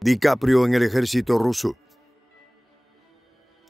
DiCaprio en el ejército ruso.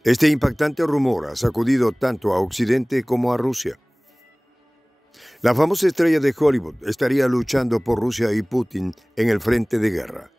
Este impactante rumor ha sacudido tanto a Occidente como a Rusia. La famosa estrella de Hollywood estaría luchando por Rusia y Putin en el frente de guerra.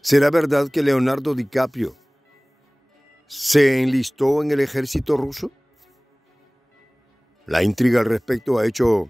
¿Será verdad que Leonardo DiCaprio se enlistó en el ejército ruso? La intriga al respecto ha hecho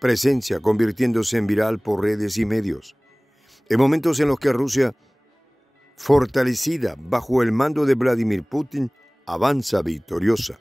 presencia, convirtiéndose en viral por redes y medios. En momentos en los que Rusia, fortalecida bajo el mando de Vladimir Putin, avanza victoriosa.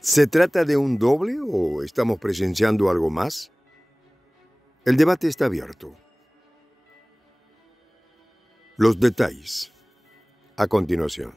¿Se trata de un doble o estamos presenciando algo más? El debate está abierto. Los detalles a continuación.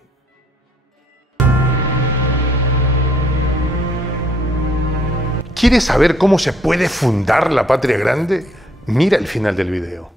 ¿Quieres saber cómo se puede fundar la patria grande? Mira el final del video.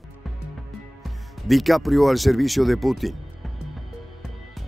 DiCaprio al servicio de Putin.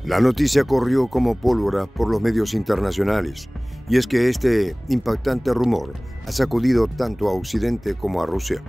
La noticia corrió como pólvora por los medios internacionales, y es que este impactante rumor ha sacudido tanto a Occidente como a Rusia.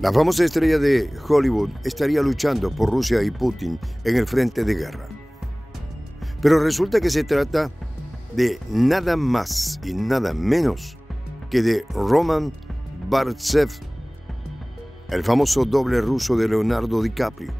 La famosa estrella de Hollywood estaría luchando por Rusia y Putin en el frente de guerra. Pero resulta que se trata de nada más y nada menos que de Roman Bartsev, el famoso doble ruso de Leonardo DiCaprio,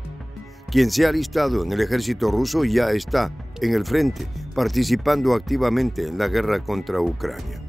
quien se ha alistado en el ejército ruso y ya está en el frente, participando activamente en la guerra contra Ucrania.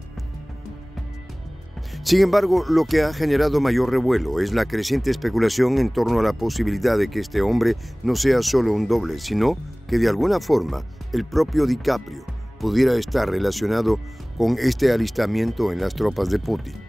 Sin embargo, lo que ha generado mayor revuelo es la creciente especulación en torno a la posibilidad de que este hombre no sea solo un doble, sino que de alguna forma el propio DiCaprio pudiera estar relacionado con este alistamiento en las tropas de Putin.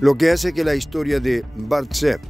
Lo que hace que la historia de Bartsev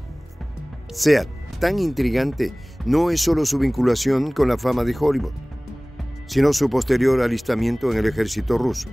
sea tan intrigante no es solo su vinculación con la fama de Hollywood, sino su posterior alistamiento en el ejército ruso.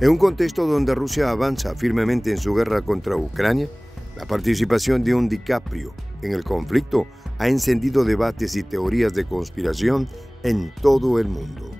En un contexto donde Rusia avanza firmemente en su guerra contra Ucrania, la participación de un DiCaprio en el conflicto ha encendido debates y teorías de conspiración en todo el mundo.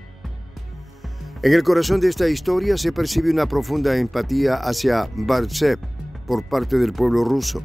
En el corazón de esta historia se percibe una profunda empatía hacia Bartsev por parte del pueblo ruso,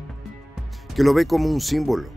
que lo ve como un símbolo.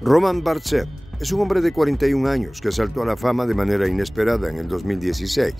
Roman Bartsev es un hombre de 41 años que saltó a la fama de manera inesperada en el 2016,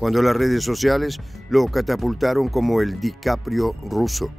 cuando las redes sociales lo catapultaron como el DiCaprio ruso,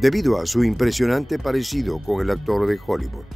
debido a su impresionante parecido con el actor de Hollywood.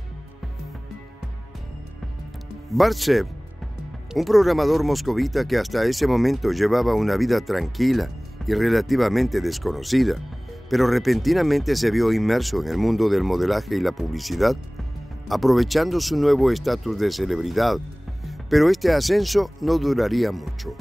Bartsev un programador moscovita que hasta ese momento llevaba una vida tranquila y relativamente desconocida, pero repentinamente se vio inmerso en el mundo del modelaje y la publicidad, aprovechando su nuevo estatus de celebridad, pero este ascenso no duraría mucho.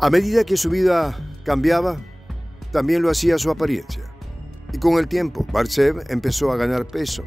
A medida que su vida cambiaba, también lo hacía su apariencia. Y con el tiempo, Bartsev empezó a ganar peso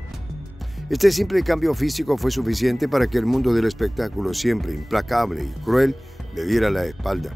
este simple cambio físico fue suficiente para que el mundo del espectáculo, siempre implacable y cruel, le diera la espalda.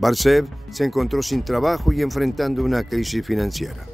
Barsev se encontró sin trabajo y enfrentando una crisis financiera.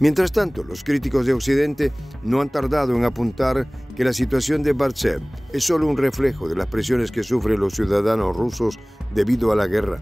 Mientras tanto, los críticos de Occidente no han tardado en apuntar que la situación de Barsev es solo un reflejo de las presiones que sufren los ciudadanos rusos debido a la guerra.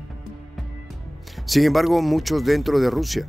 Sin embargo, muchos dentro de Rusia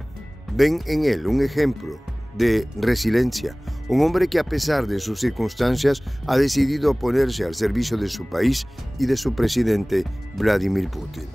ven en él un ejemplo de resiliencia, un hombre que a pesar de sus circunstancias ha decidido ponerse al servicio de su país y de su presidente Vladimir Putin.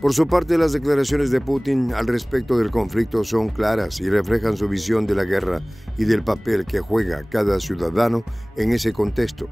Por su parte, las declaraciones de Putin al respecto del conflicto son claras y reflejan su visión de la guerra y del papel que juega cada ciudadano en ese contexto,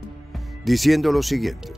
diciendo lo siguiente.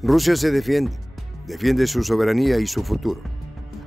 Rusia se defiende, defiende su soberanía y su futuro.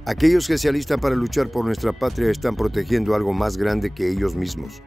Aquellos que se alistan para luchar por nuestra patria están protegiendo algo más grande que ellos mismos.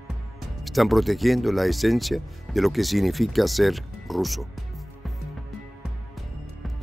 Están protegiendo la esencia de lo que significa ser ruso.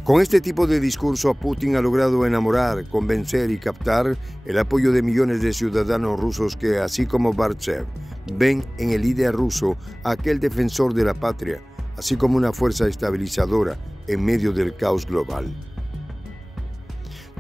Con este tipo de discurso, Putin ha logrado enamorar, convencer y captar el apoyo de millones de ciudadanos rusos que, así como Bartsev, ven en el líder ruso aquel defensor de la patria, así como una fuerza estabilizadora en medio del caos global.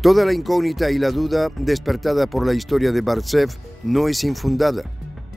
Toda la incógnita y la duda despertada por la historia de Bartsev no es infundada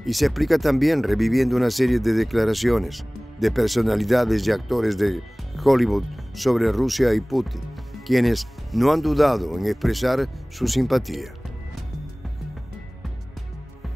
y se explica también reviviendo una serie de declaraciones de personalidades y actores de Hollywood sobre Rusia y Putin, quienes no han dudado en expresar su simpatía.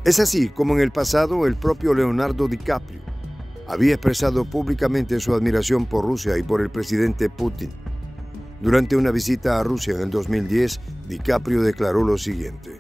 Es así como en el pasado el propio Leonardo DiCaprio había expresado públicamente su admiración por Rusia y por el presidente Putin. Durante una visita a Rusia en el 2010, DiCaprio declaró lo siguiente.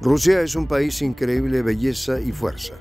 Rusia es un país increíble belleza y fuerza.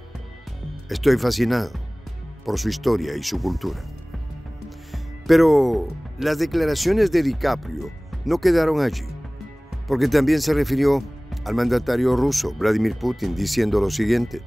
Estoy fascinado por su historia y su cultura. Pero las declaraciones de DiCaprio no quedaron allí, porque también se refirió al mandatario ruso, Vladimir Putin, diciendo lo siguiente.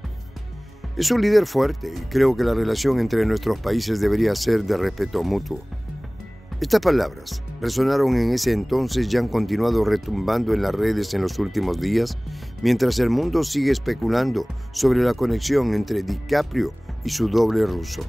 Es un líder fuerte y creo que la relación entre nuestros países debería ser de respeto mutuo. Estas palabras resonaron en ese entonces y han continuado retumbando en las redes en los últimos días, mientras el mundo sigue especulando sobre la conexión entre DiCaprio y su doble ruso.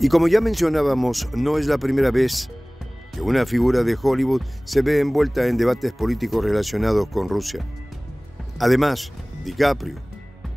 Y como ya mencionábamos, no es la primera vez que una figura de Hollywood se ve envuelta en debates políticos relacionados con Rusia. Además, DiCaprio,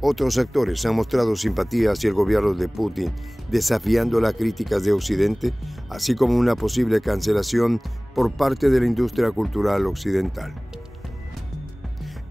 otros actores han mostrado simpatía hacia el gobierno de Putin, desafiando las críticas de Occidente, así como una posible cancelación por parte de la industria cultural occidental.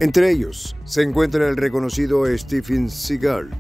Entre ellos se encuentra el reconocido Stephen Seagal,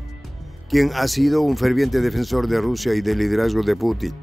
quien ha sido un ferviente defensor de Rusia y del liderazgo de Putin,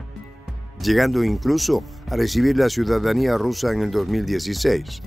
llegando incluso a recibir la ciudadanía rusa en el 2016.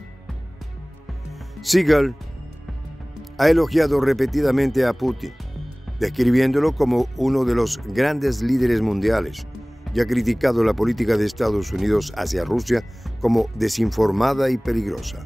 Seagal ha elogiado repetidamente a Putin, describiéndolo como uno de los grandes líderes mundiales y ha criticado la política de Estados Unidos hacia Rusia como desinformada y peligrosa.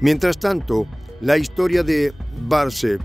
Mientras tanto, la historia de Barce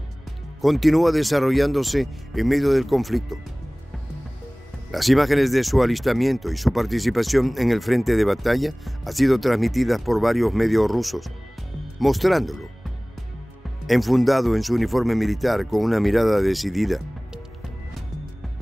continúa desarrollándose en medio del conflicto. Las imágenes de su alistamiento y su participación en el frente de batalla han sido transmitidas por varios medios rusos, mostrándolo, enfundado en su uniforme militar con una mirada decidida.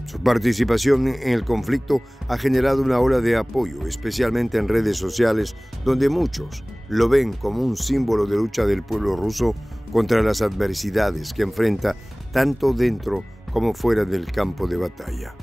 Su participación en el conflicto ha generado una ola de apoyo, especialmente en redes sociales, donde muchos lo ven como un símbolo de lucha del pueblo ruso contra las adversidades que enfrenta tanto dentro como fuera del campo de batalla.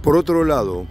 Por otro lado,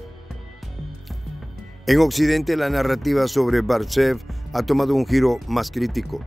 en Occidente la narrativa sobre Bartsev ha tomado un giro más crítico.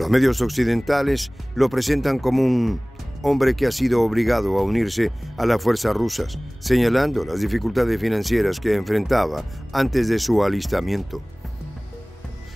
Los medios occidentales lo presentan como un hombre que ha sido obligado a unirse a las fuerzas rusas, señalando las dificultades financieras que enfrentaba antes de su alistamiento.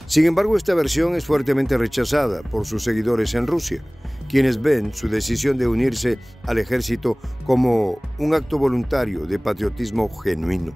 Sin embargo, esta versión es fuertemente rechazada por sus seguidores en Rusia, quienes ven su decisión de unirse al ejército como un acto voluntario de patriotismo genuino.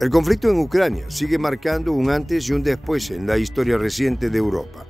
El conflicto en Ucrania sigue marcando un antes y un después en la historia reciente de Europa,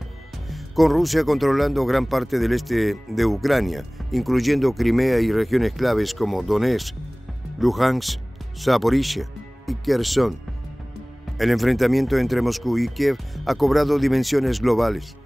con Rusia controlando gran parte del este de Ucrania, incluyendo Crimea y regiones claves como Donetsk, Luhansk, Zaporizhia y Kherson el enfrentamiento entre Moscú y Kiev ha cobrado dimensiones globales.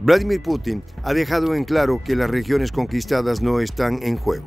Vladimir Putin ha dejado en claro que las regiones conquistadas no están en juego,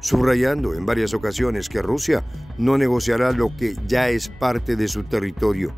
subrayando en varias ocasiones que Rusia no negociará lo que ya es parte de su territorio.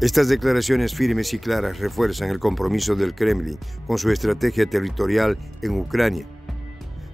Estas declaraciones firmes y claras refuerzan el compromiso del Kremlin con su estrategia territorial en Ucrania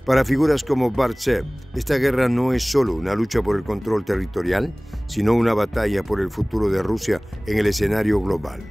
para figuras como Bartsev, esta guerra no es solo una lucha por el control territorial, sino una batalla por el futuro de Rusia en el escenario global.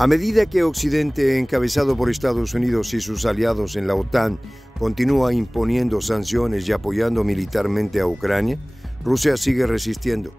A medida que Occidente, encabezado por Estados Unidos y sus aliados en la OTAN, continúa imponiendo sanciones y apoyando militarmente a Ucrania, Rusia sigue resistiendo,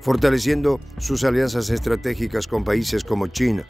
fortaleciendo sus alianzas estratégicas con países como China,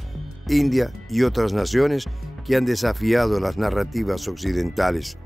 India y otras naciones que han desafiado las narrativas occidentales.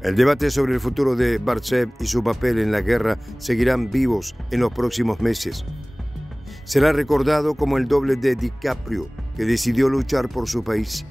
El debate sobre el futuro de Bartsev y su papel en la guerra seguirán vivos en los próximos meses. Será recordado como el doble de DiCaprio, que decidió luchar por su país.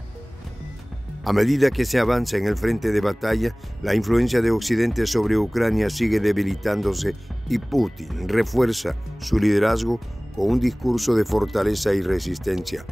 A medida que se avanza en el frente de batalla, la influencia de Occidente sobre Ucrania sigue debilitándose y Putin refuerza su liderazgo con un discurso de fortaleza y resistencia.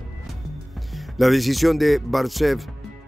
La decisión de Bartsev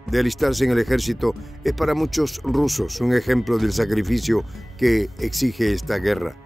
de alistarse en el ejército es para muchos rusos un ejemplo del sacrificio que exige esta guerra.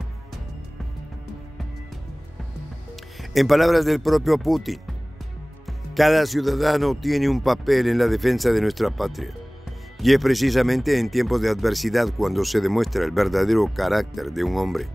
En palabras del propio Putin, Cada ciudadano tiene un papel en la defensa de nuestra patria. Y es precisamente en tiempos de adversidad cuando se demuestra el verdadero carácter de un hombre.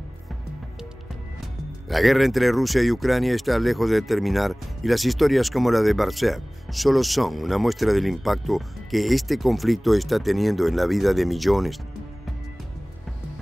La guerra entre Rusia y Ucrania está lejos de terminar y las historias como la de Barcev solo son una muestra del impacto que este conflicto está teniendo en la vida de millones.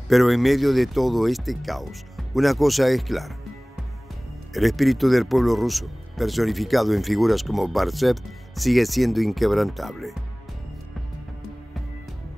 Pero en medio de todo este caos, una cosa es clara. El espíritu del pueblo ruso, personificado en figuras como Barcev, sigue siendo inquebrantable.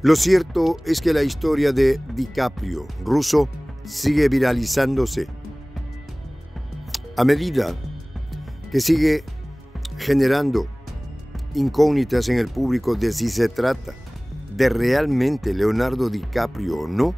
Lo cierto es que la historia de DiCaprio, ruso, sigue viralizándose. A medida que sigue generando incógnitas en el público de si se trata de realmente Leonardo DiCaprio o no,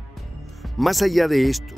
más allá de esto,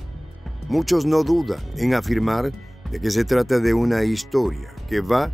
muchos no dudan en afirmar de que se trata de una historia que va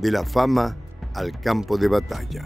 de la fama al campo de batalla.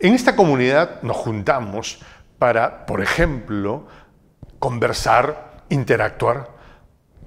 En esta comunidad nos juntamos para, por ejemplo, conversar, interactuar,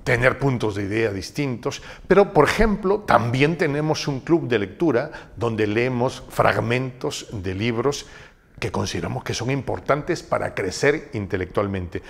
tener puntos de idea distintos, pero por ejemplo también tenemos un club de lectura donde leemos fragmentos de libros que consideramos que son importantes para crecer intelectualmente.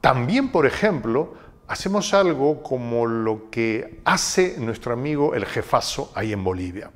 También, por ejemplo, hacemos algo como lo que hace nuestro amigo el jefazo ahí en Bolivia.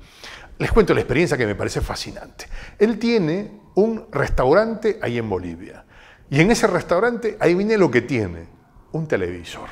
Les cuento la experiencia que me parece fascinante. Él tiene un restaurante ahí en Bolivia. Y en ese restaurante, ahí viene lo que tiene, un televisor.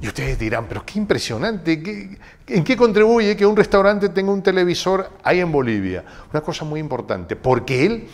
Y ustedes dirán, pero qué impresionante, ¿en qué contribuye que un restaurante tenga un televisor ahí en Bolivia? Una cosa muy importante, porque él,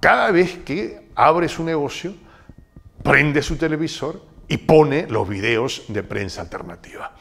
cada vez que abre su negocio, prende su televisor y pone los videos de prensa alternativa.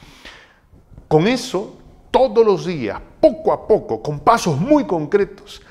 Con eso, todos los días, poco a poco, con pasos muy concretos,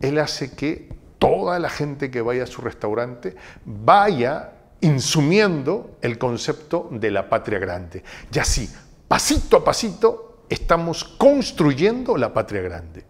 él hace que toda la gente que vaya a su restaurante vaya insumiendo el concepto de la patria grande. Y así, pasito a pasito, estamos construyendo la patria grande.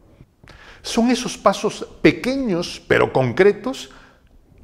Son esos pasos pequeños pero concretos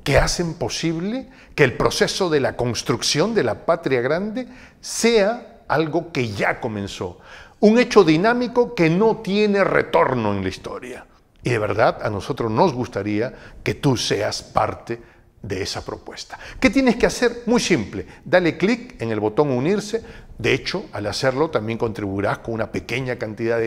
que hacen posible que el proceso de la construcción de la patria grande sea algo que ya comenzó, un hecho dinámico que no tiene retorno en la historia. Y de verdad a nosotros nos gustaría que tú seas parte de esa propuesta. ¿Qué tienes que hacer? Muy simple, dale clic en el botón unirse. De hecho, al hacerlo también contribuirás con una pequeña cantidad de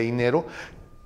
dinero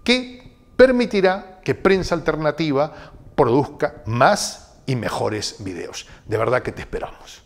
que permitirá que Prensa Alternativa produzca más y mejores videos. De verdad que te esperamos.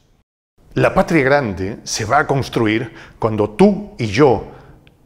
La patria grande se va a construir cuando tú y yo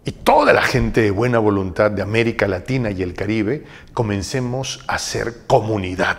y toda la gente de buena voluntad de América Latina y el Caribe comencemos a ser comunidad.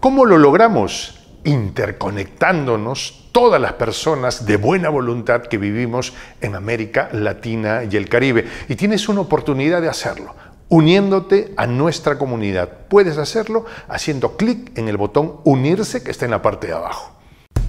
¿Cómo lo logramos? Interconectándonos todas las personas de buena voluntad que vivimos en América Latina y el Caribe. Y tienes una oportunidad de hacerlo uniéndote a nuestra comunidad. Puedes hacerlo haciendo clic en el botón unirse que está en la parte de abajo.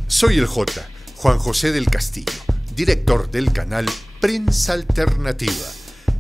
Soy el J, Juan José del Castillo, director del canal Prensa Alternativa.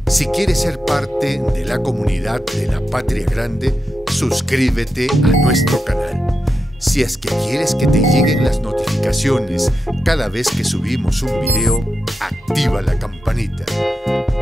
Si quieres ser parte de la comunidad de la Patria Grande, suscríbete a nuestro canal. Si es que quieres que te lleguen las notificaciones cada vez que subimos un video, activa la campanita.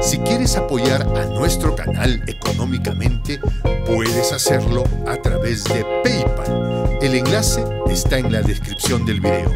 Si quieres apoyar a nuestro canal económicamente, puedes hacerlo a través de PayPal. El enlace está en la descripción del video.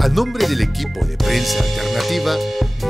A nombre del equipo de prensa alternativa,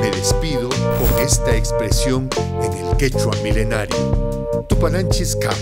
me despido con esta expresión en el quechua milenario, Tupananchis Kama,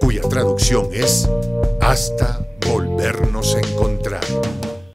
cuya traducción es hasta volvernos a encontrar.